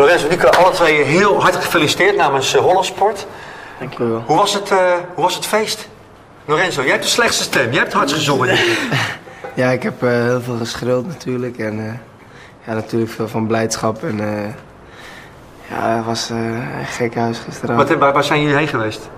Lorenzo, Nico, alle twee heel hartelijk gefeliciteerd namens uh, Hollandsport. Dank je wel. Hoe was het, uh, hoe was het feest? Lorenzo, jij hebt de slechtste stem. Jij hebt hardst gezongen. ja, ik heb uh, heel veel geschreeuwd natuurlijk. En ja, natuurlijk veel van blijdschap. En ja, het was een gek huis gisteravond. Wat, waar, waar zijn jullie heen geweest?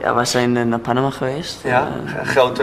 Ja, we zijn naar Panama geweest. Ja, een groot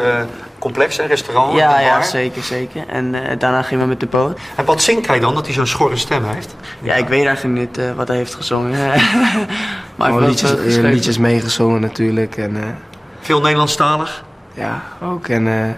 complex, een restaurant, Ja, een ja zeker, zeker. En uh, daarna gingen we met de boot. En wat zingt hij dan, dat hij zo'n schorre stem heeft? Ja, ik weet eigenlijk niet uh, wat hij heeft gezongen. maar heeft liedjes, liedjes meegezongen natuurlijk. En, uh, Veel Nederlandstalig? Ja, ook. En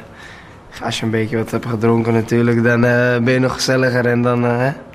als je een beetje wat hebt gedronken natuurlijk, dan ben je nog gezelliger en dan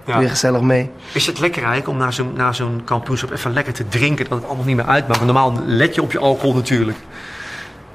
ja. je gezellig mee. Is het lekker eigenlijk om na zo'n na zo'n kampioenschap even lekker te drinken, dat het allemaal niet meer uitmaakt? Want normaal let je op je alcohol natuurlijk.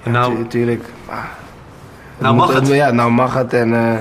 En nou, natuurlijk. Nou mag het. Ja, nou mag het en uh,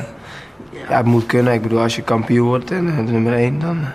ja, het moet kunnen. Ik bedoel, als je kampioen wordt en uh, de nummer 1, dan, uh,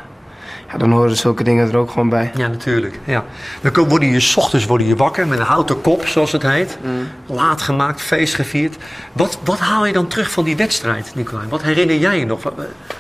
ja, dan horen zulke dingen er ook gewoon bij. Ja, natuurlijk. Ja. Dan worden je, 's ochtends worden je wakker met een houten kop, zoals het heet. Mm. Laat gemaakt, feest gevierd. Wat, wat haal je dan terug van die wedstrijd, Nicolai? Wat herinner jij je nog?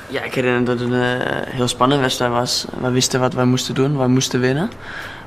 Ja, ik herinner dat het een heel spannende wedstrijd was. We wisten wat wij moesten doen, wij moesten winnen.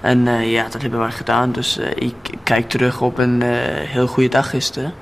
En ja, dat hebben wij gedaan. Dus ik kijk terug op een heel goede dag gisteren.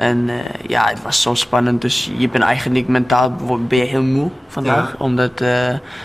En uh, ja, het was zo spannend. Dus je bent eigenlijk mentaal ben je heel moe vandaag. Ja. Omdat uh,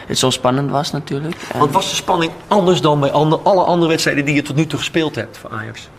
het zo spannend was natuurlijk. Want was de spanning anders dan bij andere, alle andere wedstrijden die je tot nu toe gespeeld hebt voor Ajax?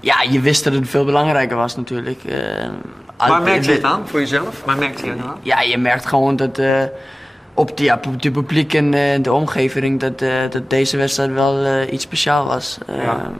Ja, je wist dat het veel belangrijker was natuurlijk. Uh, Waar merk je het aan voor jezelf? Waar merkt je het aan? Ja, je merkt gewoon dat op de, ja, op de publiek en de omgeving dat, dat deze wedstrijd wel iets speciaal was. Ja.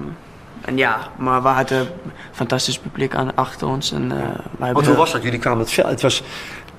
En ja, maar we hadden een fantastisch publiek aan, achter ons. En, uh, wij Want hoe was dat? Jullie kwamen het veld. Het was,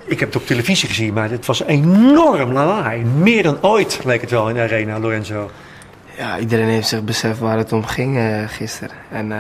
ik heb het op televisie gezien, maar het was enorm lawaai. Meer dan ooit leek het wel in de arena, Lorenzo. Ja, iedereen heeft zich beseft waar het om ging uh, gisteren. En uh,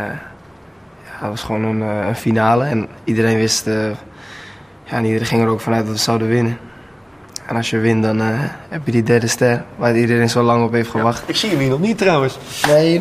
ja, het was gewoon een, een, finale. En iedereen wist, ja, en iedereen ging er ook vanuit dat we zouden winnen. En als je wint, dan uh, heb je die derde ster waar iedereen zo lang op heeft gewacht. Ja, ik zie hem hier nog niet trouwens. Nee,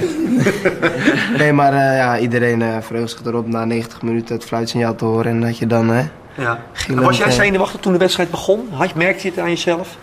nee maar uh, ja, iedereen uh, verheugt zich erop na 90 minuten het fluitsignaal te horen. En dat je dan. ja. En was jij zenuwachtig toen de wedstrijd begon? Had, merkte je het aan jezelf?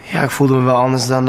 Ja, ik voelde me wel anders dan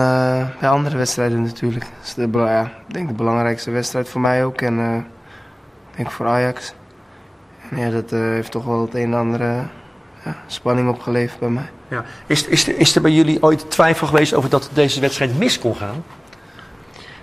bij andere wedstrijden natuurlijk. Dat is de, ja, ik denk de belangrijkste wedstrijd voor mij ook. En ik denk voor Ajax. En ja, dat heeft toch wel het een en ander ja, spanning opgeleverd bij mij. Ja. Is, is, er, is er bij jullie ooit twijfel geweest over dat deze wedstrijd mis kon gaan?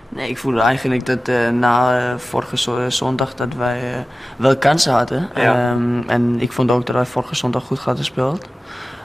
Nee, ik voelde eigenlijk dat uh, na uh, vorige zondag dat wij uh, wel kansen hadden. Ja. Um, en ik vond ook dat wij vorige zondag goed hadden gespeeld.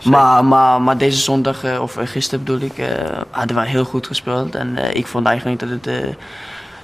Maar, maar, maar deze zondag, of gisteren bedoel ik, hadden wij heel goed gespeeld. En ik vond eigenlijk dat, het,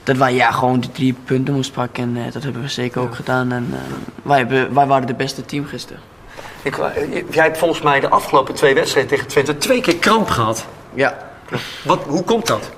dat wij ja, gewoon die drie punten moesten pakken. En dat hebben we zeker ook gedaan. En wij, hebben, wij waren de beste team gisteren. Ik, jij hebt volgens mij de afgelopen twee wedstrijden tegen Twente twee keer kramp gehad. Ja. Wat, hoe komt dat?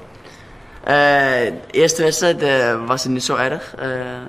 Uh, de eerste wedstrijd uh, was het niet zo erg. Uh,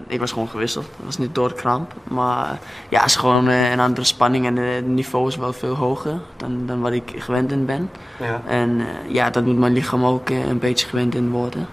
ik was gewoon gewisseld. Het was niet door kramp. Maar ja, het is gewoon een andere spanning en het niveau is wel veel hoger dan, dan wat ik gewend in ben. Ja. En ja, dat moet mijn lichaam ook een beetje gewend in worden.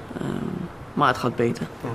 Maar het gaat beter. Ja.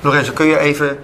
Lorenzo, kun je even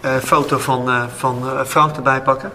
een foto van, van Frank erbij pakken?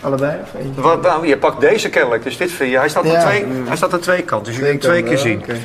Allebei? Of Wat, nou, je pakt deze kennelijk, dus dit vind je. Hij staat, ja. aan, twee, hij staat aan twee kanten, dus jullie hem twee keer zien. Okay.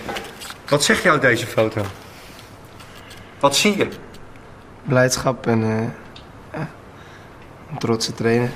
Wat zegt jou deze foto? Wat zie je? Blijdschap en uh, ja, een trotse trainer.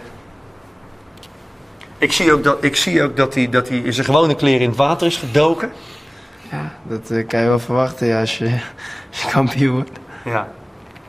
Ik zie ook dat, ik zie ook dat, hij, dat hij in zijn gewone kleren in het water is gedoken. Ja, dat uh, kan je wel verwachten ja, als, je, als je kampioen wordt. Ja.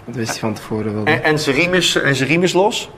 Dat wist hij van tevoren wel. En, en zijn riem is, en zijn riem is los?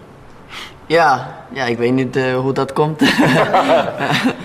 Ja, ja, ik weet niet uh, hoe dat komt.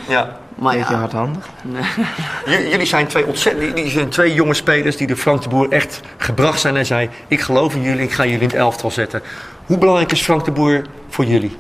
ja. Maar Beetje ja. hardhandig. Nee. Jullie zijn twee ontzettend, die zijn twee jonge spelers die de Frank de Boer echt gebracht zijn en zei: Ik geloof in jullie, ik ga jullie in het elftal zetten. Hoe belangrijk is Frank de Boer voor jullie?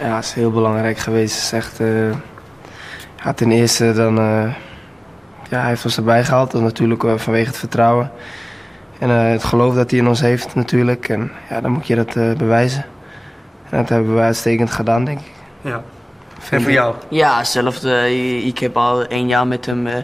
Ja, is heel belangrijk geweest. Is echt, uh, ja, ten eerste dan, uh, ja, hij heeft ons erbij gehaald, natuurlijk uh, vanwege het vertrouwen. En het geloof dat hij in ons heeft natuurlijk. En ja, dan moet je dat bewijzen. En dat hebben we uitstekend gedaan, denk ik. Ja. En voor jou? Ja, hetzelfde. Ik heb al één jaar met hem eh,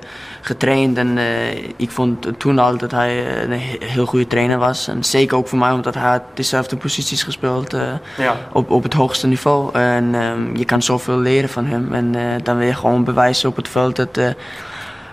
getraind en eh, ik vond toen al dat hij eh, een he- heel goede trainer was. En zeker ook voor mij, omdat hij had dezelfde posities gespeeld eh, Ja. op, op het hoogste niveau. En ehm, je kan zoveel leren van hem. En eh, dan wil je gewoon bewijzen op het veld dat, eh,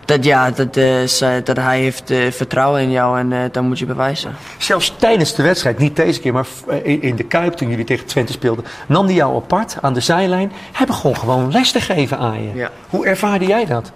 dat, ja, dat, eh, dat hij heeft eh, vertrouwen in jou en eh, dan moet je bewijzen. Zelfs tijdens de wedstrijd, niet deze keer, maar in in de Kuip toen jullie tegen Twente speelden, nam hij jou apart aan de zijlijn. Hij begon gewoon les te geven aan je. Ja. Hoe ervaarde jij dat?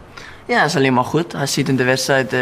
Ja, dat is alleen maar goed. Hij ziet in de wedstrijd eh,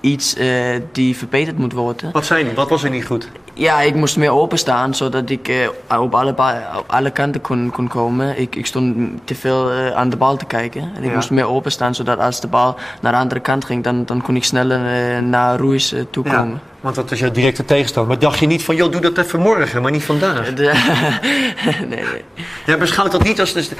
iets eh, die verbeterd moet worden. Wat hij? Wat was er niet goed? Ja, ik moest meer openstaan, zodat ik eh, op, alle op alle kanten kon, kon komen. Ik, ik stond te veel aan de bal te kijken. En ik Ja. moest meer openstaan, zodat als de bal naar de andere kant ging, dan, dan kon ik sneller naar Ruiz toe komen. Want dat is jouw directe tegenstander. Maar dacht je niet van, joh, doe dat even morgen, maar niet vandaag? De- nee, nee. Jij beschouwt dat niet als dus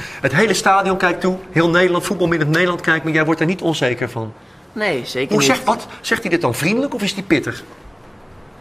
het hele stadion kijkt toe, heel Nederland, voetbalmiddend Nederland kijkt, maar jij wordt er niet onzeker van. nee, zeker Hoe niet. zegt, wat, zegt hij dit dan vriendelijk of is hij pittig?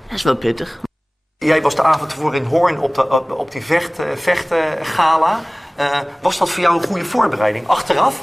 Dat is wel pittig. Jij was de avond tevoren in Hoorn op, de, op, op die vecht, eh, vechtgala. Eh, was dat voor jou een goede voorbereiding? Achteraf,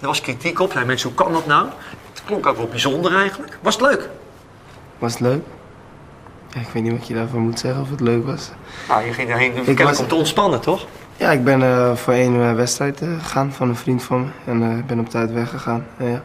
er was kritiek op. Zei mensen, hoe kan dat nou? Het klonk ook wel bijzonder eigenlijk. Was het leuk? Was het leuk? Ja, ik weet niet wat je daarvan moet zeggen of het leuk was. Nou, je ging erheen kennelijk was- om te ontspannen, toch? Ja, ik ben eh, voor één eh, wedstrijd eh, gegaan van een vriend van me. En ik ben op tijd weggegaan. Ja.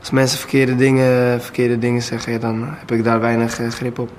Als mensen verkeerde dingen, verkeerde dingen zeggen, ja, dan heb ik daar weinig grip op.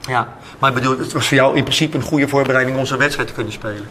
Ja. Maar ik bedoel, het was voor jou in principe een goede voorbereiding om zo'n wedstrijd te kunnen spelen.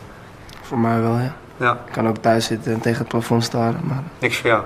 Voor mij wel, ja. Ja, Ik kan ook thuis zitten en tegen het plafond staren. Maar niks voor jou.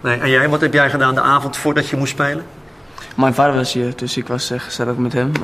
Nee. En jij, wat heb jij gedaan de avond voordat je moest spelen? Mijn vader was hier, dus ik was eh, gezellig met hem. Eh,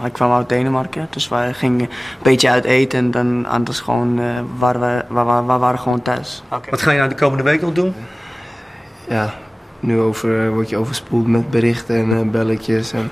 hij kwam uit Denemarken, dus wij gingen een beetje uit eten en dan anders gewoon, eh, waren we, waren gewoon thuis. Wat ga je nou de komende week nog doen? ja, nu over, word je overspoeld met berichten en eh, belletjes. En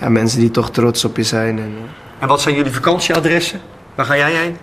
ja, mensen die toch trots op je zijn. En, eh, En wat zijn jullie vakantieadressen? Waar ga jij heen?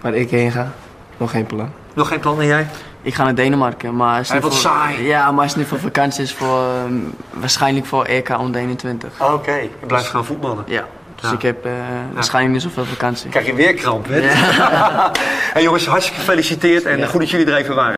waar ik heen ga, nog geen plan. Nog geen plan en jij? Ik ga naar Denemarken, maar Hij wordt saai. Ja, maar als het niet voor vakantie is, voor, ehm, waarschijnlijk voor EK onder 21. Oké, je blijft gaan voetballen. Ja, dus Ja. ik heb eh, waarschijnlijk niet zoveel vakantie. krijg je weer kramp, hè? hey jongens, hartstikke gefeliciteerd en goed dat jullie er even waren.